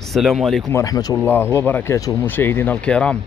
السلام عليكم ورحمة الله وبركاته مشاهدينا الكرام.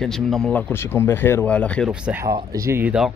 كنتمنى من الله كلشي يكون بخير وعلى خير وفي صحة جيدة.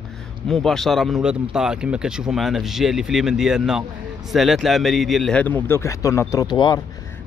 مباشرة من ولاد مطاع كما كتشوفوا معنا في الجهة اللي في اليمن ديالنا سالات العملية ديال الهدم وبداو كيحطوا لنا التروطوار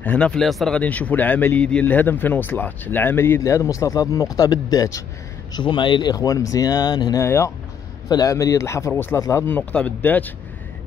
هنا في اليسار غادي نشوفوا العملية ديال الهدم فين وصلت العملية ديال الهدم وصلت لهذه النقطة بالذات. شوفوا معايا الإخوان مزيان هنايا. فالعملية ديال الحفر وصلت لهذه النقطة بالذات.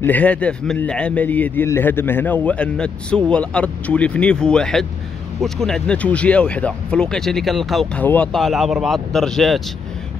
الهدف من العملية ديال الهدم هنا هو أن تسوى الأرض تولي في نيفو واحد. وتكون عندنا توجيهة وحدة؟ في الوقيته اللي كنلقاو قهوة طالعة بربعه الدرجات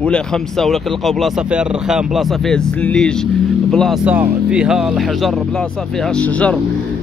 ولا خمسة ولا كنلقاو بلاصة فيها الرخام بلاصة فيها الزليج بلاصة فيها الحجر بلاصة فيها الشجر.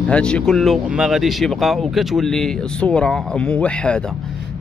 هادشي كله ما غاديش يبقى وكتولي صورة موحدة.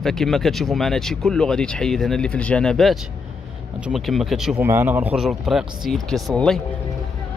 فكما كتشوفوا معنا هادشي كله غادي يتحيد هنا اللي في الجنبات أنتم كما كتشوفوا معنا غنخرجوا للطريق السيد كيصلي.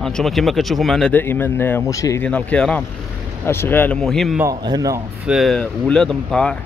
أنتم كما كتشوفوا معنا دائما مشاهدينا الكرام. أشغال مهمة هنا في ولاد مطاع.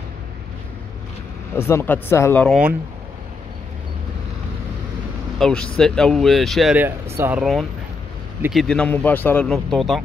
زنقة سهل رون. أو أو شارع سهرون اللي كيدينا مباشرة بن بطوطه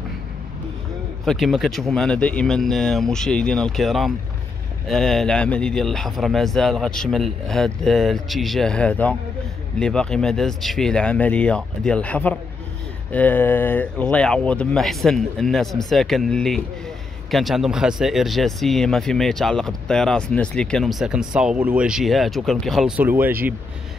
فكما كتشوفوا معنا دائما مشاهدينا الكرام آه، العملية ديال الحفر مازال غتشمل هذا الاتجاه هذا. اللي باقي ما دازتش فيه العملية ديال الحفر. آه الله يعوض ما احسن الناس مساكن اللي كانت عندهم خسائر جسيمه فيما يتعلق بالطراس. الناس اللي كانوا مساكن صاوبوا الواجهات وكانوا كيخلصوا الواجب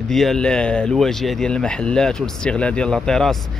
ديال الواجهة ديال المحلات والاستغلال ديال الطراس.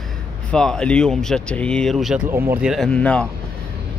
فاليوم جات التغيير وجات الأمور ديال أن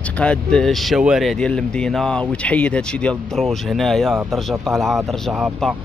تقاد الشوارع ديال المدينة ويتحيد هادشي ديال الدروج هنايا درجة طالعة درجة هابطة.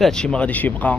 فهادشي ما غاديش يبقى.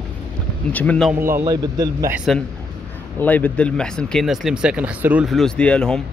نتمناو من الله الله يبدل بما احسن الله يبدل ما احسن كاين ناس اللي مساكن خسروا الفلوس ديالهم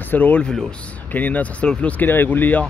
خسروا الفلوس. كاينين ناس خسروا الفلوس كاين اللي غيقول لي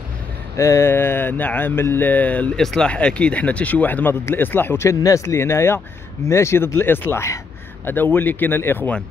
آه نعم الإصلاح أكيد. حنا حتى شي واحد ما ضد الإصلاح وحتى الناس اللي هنايا ماشي ضد الإصلاح. هذا هو اللي كاين الإخوان.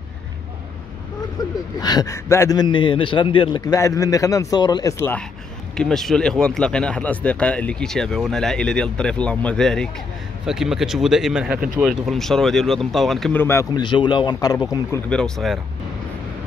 بعد مني اش غندير لك. بعد مني خلينا نصوروا الإصلاح. كما شفتوا الإخوان تلاقينا أحد الأصدقاء اللي كيتابعونا العائلة ديال الظريف اللهم بارك. فكما كتشوفوا دائما حنا كنتواجدوا في المشروع ديال ولاد مطاو غنكملوا معكم الجولة ونقربكم من كل كبيرة وصغيرة.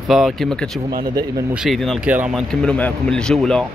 فكما كتشوفوا معنا دائما مشاهدينا الكرام غنكملوا معكم الجولة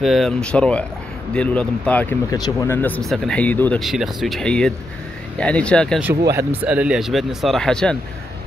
في المشروع ديال ولاد مطاع كما كتشوفوا هنا الناس مساكن حيدوا داكشي اللي خصو يتحيد. يعني تا كنشوفوا واحد المسألة اللي عجبتني صراحة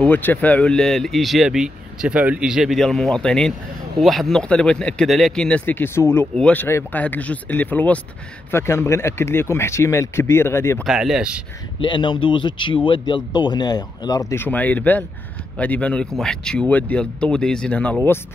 هو التفاعل الإيجابي التفاعل الإيجابي ديال المواطنين. وواحد النقطة اللي بغيت نأكد عليها كاين الناس اللي كيسولوا واش غيبقى هذا الجزء اللي في الوسط. فكنبغي نأكد لكم احتمال كبير غادي يبقى. علاش؟ لأنهم دوزوا التيوات ديال الضوء هنايا. إلا رديتوا معايا البال غادي يبانوا لكم واحد التيوات ديال الضوء دايزين هنا الوسط.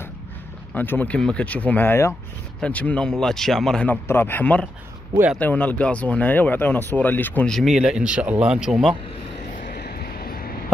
هانتوما كما كتشوفوا معايا. فنتمنوا من الله هادشي عمر هنا بالتراب حمر ويعطيونا le gazon هنايا ويعطيونا صوره اللي تكون جميلة إن شاء الله. هانتوما.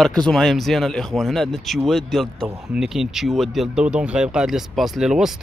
ركزوا معايا مزيان الإخوان. هنا عندنا ال tuyaux ديال الضوء ملي كاين ال tuyaux ديال الضوء donc غيبقى هذا l'espace اللي الوسط.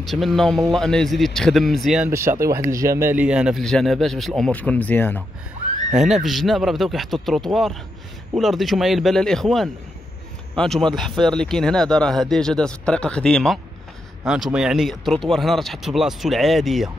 نتمنى من الله انه يزيد يتخدم مزيان باش يعطي واحد الجمالية هنا في الجنبات باش الأمور تكون مزيانة. هنا في الجناب راه بداو كيحطوا التروطوار ولا رديتوا معايا البال الإخوان؟ هانتوما هذا الحفير اللي كاين هنا هذا راه déjà داز في الطريقة القديمه هانتوما يعني التروطوار هنا راه تحط في بلاصتو العادية.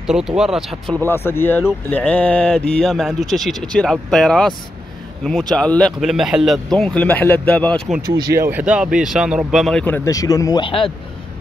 التروطوار راه تحط في البلاصة ديالو العادية ما عنده حتى شي تأثير على الطراس. المتعلق بالمحلات. donc المحلات دابا غتكون توجيهة وحدة. بيشان ربما غيكون عندنا شي لون موحد.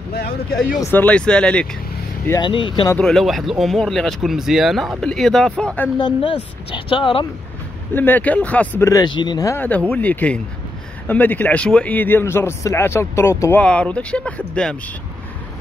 الله يعاونك أيوب. صر الله يسهل عليك. يعني كنهضروا على واحد الأمور اللي غتكون مزيانة. بالإضافة أن الناس تحترم المكان الخاص بالراجلين. هذا هو اللي كاين. أما ديك العشوائية ديال نجر السلعات للتروطوار وداك الشيء ما خدامش.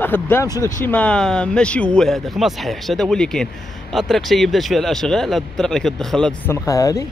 ما خدامش وداك الشيء ما ماشي هو هذاك. ما صحيحش. هذا هو اللي كاين. الطريق شي بدات فيها الأشغال. هذه الطريق اللي كتدخل هذه الزنقه هذه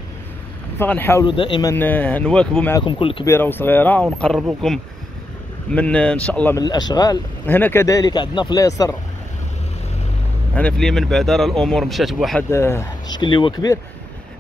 فغنحاولوا دائما نواكبوا معكم كل كبيرة وصغيرة ونقربوكم من إن شاء الله من الأشغال. هنا كذلك عندنا في اليسر. هنا في اليمين بعد راه الأمور مشات بواحد الشكل اللي هو كبير.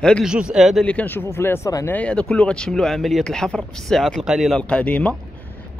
هذا الجزء هذا اللي كنشوفوا في اليسار هنايا هذا كله غتشملوا عملية الحفر في الساعات القليلة القادمة.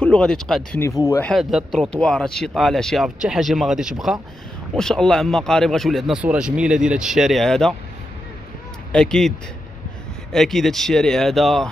كله غادي يتقاد في نيفو واحد هذا التروطوار هادشي طالع شي هابط حتى حاجة ما غاديش تبقى. وإن شاء الله عما قريب غتولي عندنا صورة جميلة ديال هذا الشارع هذا. أكيد أكيد هذا الشارع هذا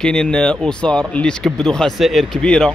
كاينين أسر اللي تكبدوا خسائر كبيرة.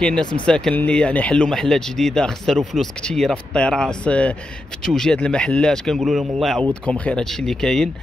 كاين ناس مساكن اللي يعني حلوا محلات جديدة خسروا فلوس كثيره في الطراس في التوجيهات المحلات. كنقولوا لهم الله يعوضكم خير هادشي اللي كاين.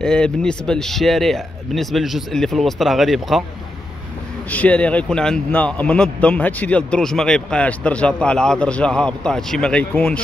بالنسبة للشارع بالنسبة للجزء اللي في الوسط راه غادي يبقى الشارع غيكون عندنا منظم. هادشي ديال الدروج ما غيبقاش. درجة طالعة درجة هابطة هادشي ما غيكونش.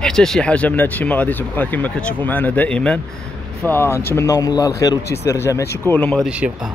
حتى شي حاجة من هادشي ما غادي تبقى كما كتشوفوا معنا دائما. فنتمناو من الله الخير والتيسير الجميع هادشي كله ما غاديش يبقى.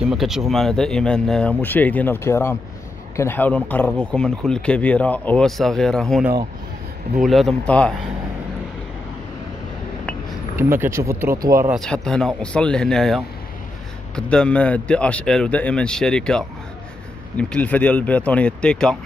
كما كتشوفوا معنا دائما مشاهدينا الكرام كنحاولوا نقربوكم من كل كبيرة وصغيرة هنا بولاد مطاع. كما كتشوفوا التروطوار راه تحط هنا وصل لهنايا قدام دي اش ال ودائما الشركة. المكلفه ديال البيطونيه تيكا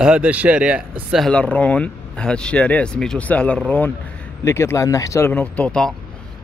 هذا شارع سهل الرون. هذا الشارع سميتو سهل الرون اللي كيطلع لنا حتى لبنو بطوطه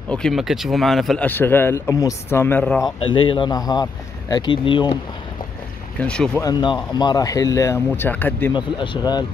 وكما كتشوفوا معنا في الأشغال مستمرة ليل نهار. أكيد اليوم كنشوفوا أن مراحل متقدمة في الأشغال.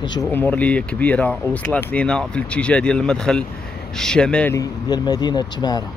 كنشوفوا أمور لي كبيرة وصلت لينا في الاتجاه ديال المدخل الشمالي ديال مدينة تمارة.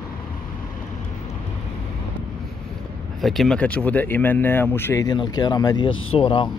فكما كتشوفوا دائما مشاهدينا الكرام هذه الصورة.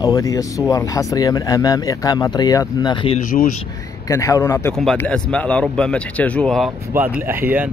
أو هذه الصور الحصرية من أمام إقامة رياض النخيل جوج. كنحاولوا نعطيكم بعض الأسماء لربما تحتاجوها في بعض الأحيان.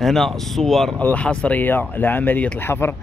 هنا الصور الحصرية لعملية الحفر.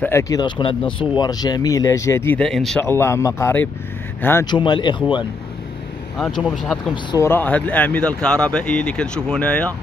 فأكيد غتكون عندنا صور جميلة جديدة إن شاء الله عما قريب. ها أنتم الإخوان ها أنتم باش نحطكم في الصورة. هاد الأعمدة الكهربائية اللي كنشوفوا هنايا.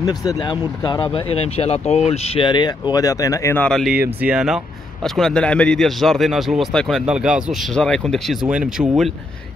نفس هذا العمود الكهربائي غيمشي على طول الشارع وغادي يعطينا إنارة اللي مزيانة. غتكون عندنا العملية ديال الجارديناج الوسطى يكون عندنا الغاز والشجر غيكون داكشي زوين متول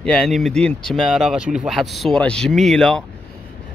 يعني مدينة تمارة غتولي في واحد الصورة جميلة.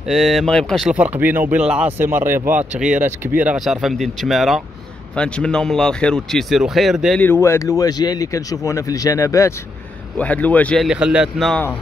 آه ما غيبقاش الفرق بينه وبين العاصمة الرباط تغييرات كبيرة غتعرفها مدينة تمارة. فنتمناو من الله الخير والتيسير وخير. دليل هو هذه الواجهة اللي كنشوفوا هنا في الجنبات. واحد الواجهة اللي خلاتنا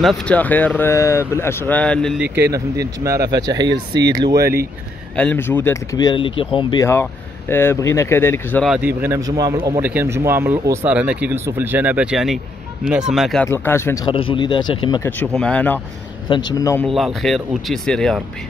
نفتخر آه، بالأشغال اللي كاينة في مدينة تمارة. فتحية للسيد الوالي على المجهودات الكبيرة اللي كيقوم بها. آه، بغينا كذلك جرادي بغينا مجموعة من الأمور اللي كاين مجموعة من الأسر هنا كيجلسوا في الجنبات يعني الناس ما كتلقاش فين تخرج وليداتها كما كتشوفوا معنا فنتمناو من الله الخير والتيسير يا ربي.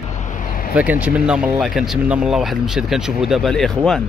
فكنتمنى من الله كنتمنى من الله واحد المشهد كنشوفوا دابا الإخوان.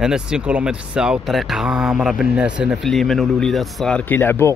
هنا 60 كم في الساعة والطريق عامرة بالناس هنا في اليمين والوليدات الصغار كيلعبوا.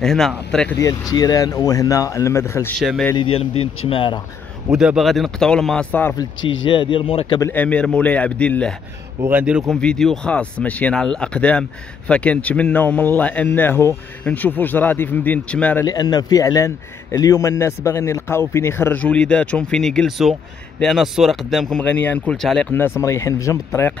هنا الطريق ديال ال terrain وهنا المدخل الشمالي ديال مدينة تمارة. ودابا غادي نقطعوا المسار في الاتجاه ديال مركب الامير مولاي عبد الله. وغندير لكم فيديو خاص ماشيين على الاقدام. فكنتمناو من الله انه نشوفوا jardins في مدينة تمارة لأن فعلا اليوم الناس باغيين يلقاو فين يخرجوا وليداتهم فين يجلسوا لأن الصورة قدامكم غنية عن كل تعليق الناس مريحين في جنب الطريق.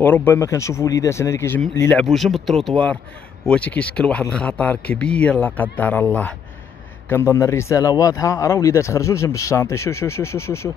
وربما كنشوفوا وليداتنا اللي اللي يلعبوا جنب التروطوار. وهادشي كيشكل واحد الخطر كبير لا قدر الله. كنظن الرسالة واضحة. راه وليدات خرجوا جنب الشانطي. شو شو شو شو شو.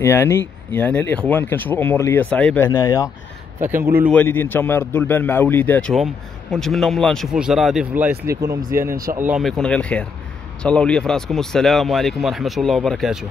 يعني يعني الإخوان كنشوفوا أمور اللي هي صعيبة هنايا. فكنقولوا للوالدين تما يردوا البال مع وليداتهم. ونتمنوا من الله نشوفوا جرادي في بلايص اللي يكونوا مزيانين. إن شاء الله وما يكون غير الخير إن شاء الله وليا في راسكم. والسلام عليكم ورحمة الله وبركاته.